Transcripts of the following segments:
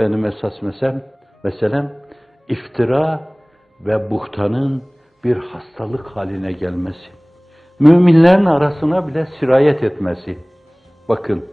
Benim esas meselem, meselem iftira ve buhtanın bir hastalık haline gelmesi. Müminlerin arasına bile sirayet etmesi. Bakın,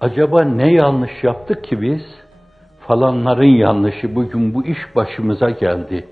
acaba ne yanlış yaptık ki biz? Falanların yanlışı, bugün bu iş başımıza geldi.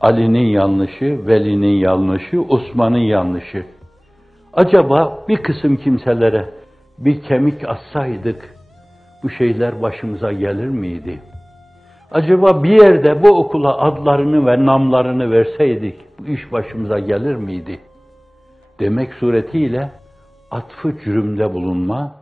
Ali'nin yanlışı, Veli'nin yanlışı, Osman'ın yanlışı. Acaba bir kısım kimselere bir kemik assaydık, bu şeyler başımıza gelir miydi? Acaba bir yerde bu okula adlarını ve namlarını verseydik bu iş başımıza gelir miydi? Demek suretiyle atfı cürümde bulunma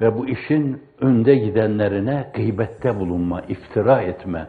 ve bu işin önde gidenlerine gıybette bulunma, iftira etme.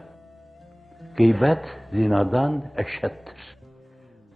Gıybet zinadan eşettir.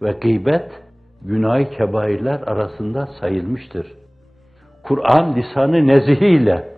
Ve gıybet günah-ı kebairler arasında sayılmıştır. Kur'an lisanı nezihiyle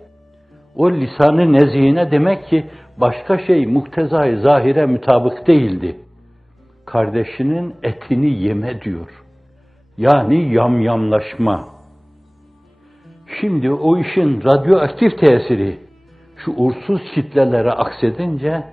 o lisanı nezihine demek ki başka şey muktezai zahire mütabık değildi. Kardeşinin etini yeme diyor. Yani yamyamlaşma. Şimdi o işin radyoaktif tesiri şu uğursuz kitlelere aksedince,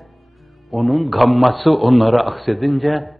onun gamması onlara aksedince,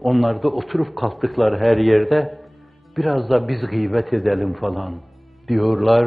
onlar da oturup kalktıkları her yerde biraz da biz gıybet edelim falan diyorlar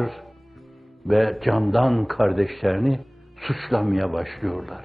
ve candan kardeşlerini suçlamaya başlıyorlar.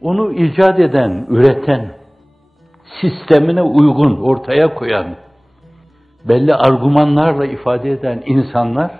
Onu icat eden, üreten, sistemine uygun ortaya koyan, belli argümanlarla ifade eden insanlar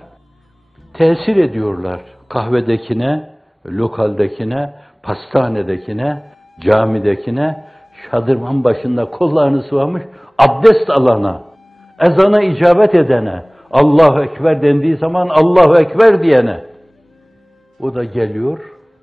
tesir ediyorlar. Kahvedekine, lokaldekine, pastanedekine, camidekine, şadırvan başında kollarını sıvamış abdest alana, ezana icabet edene, Allahu Ekber dendiği zaman Allahu Ekber diyene. O da geliyor,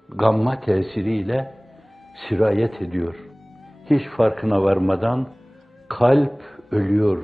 gamma tesiriyle sirayet ediyor. Hiç farkına varmadan kalp ölüyor,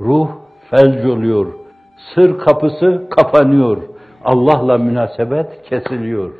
ruh felç oluyor, sır kapısı kapanıyor, Allah'la münasebet kesiliyor.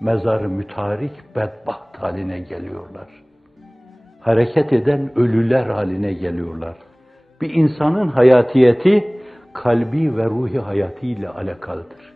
Mezarı mütarik bedbaht haline geliyorlar. Hareket eden ölüler haline geliyorlar. Bir insanın hayatiyeti kalbi ve ruhi hayatı ile alakalıdır.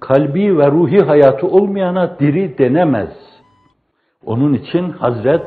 Kalbi ve ruhi hayatı olmayana diri denemez. Onun için Hazret,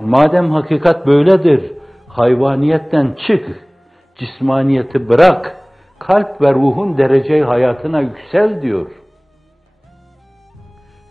madem hakikat böyledir, hayvaniyetten çık, cismaniyeti bırak, kalp ve ruhun derece hayatına yüksel diyor.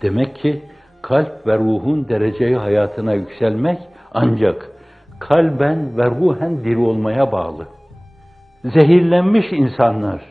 Demek ki kalp ve ruhun dereceyi hayatına yükselmek ancak kalben ve ruhen diri olmaya bağlı. Zehirlenmiş insanlar,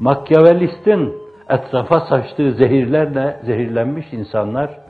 Makyavelist'in etrafa saçtığı zehirlerle zehirlenmiş insanlar,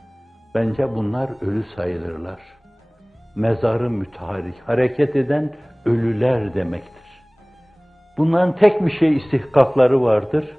bence bunlar ölü sayılırlar. Mezarı müteharik, hareket eden ölüler demektir. Bunların tek bir şey istihkakları vardır.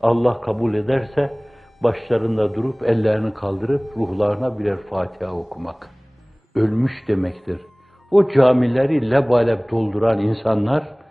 Allah kabul ederse başlarında durup ellerini kaldırıp ruhlarına birer Fatiha okumak. Ölmüş demektir. O camileri lebalep dolduran insanlar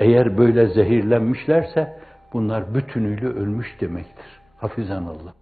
eğer böyle zehirlenmişlerse bunlar bütünüyle ölmüş demektir. Hafizan Allah.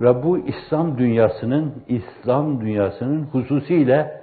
Ve bu İslam dünyasının İslam dünyasının hususiyle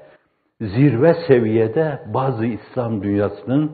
zirve seviyede bazı İslam dünyasının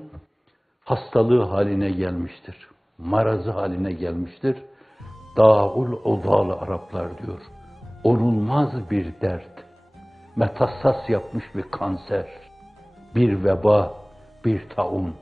hastalığı haline gelmiştir. Marazı haline gelmiştir. Dağul odalı Araplar diyor. Onulmaz bir dert. Metassas yapmış bir kanser. Bir veba, bir taun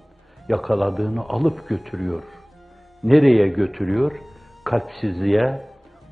yakaladığını alıp götürüyor. Nereye götürüyor? Kalpsizliğe,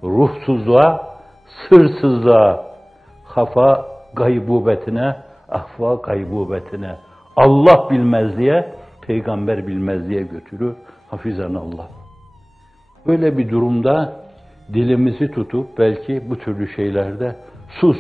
ruhsuzluğa, sırsızlığa, hafa gaybubetine, ahva gaybubetine, Allah bilmezliğe, peygamber bilmezliğe götürür. Hafizan Allah. Böyle bir durumda dilimizi tutup belki bu türlü şeylerde sus.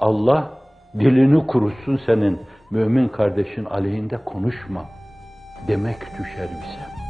Allah dilini kurutsun senin. mümin kardeşin aleyhinde konuşma demek düşer bize.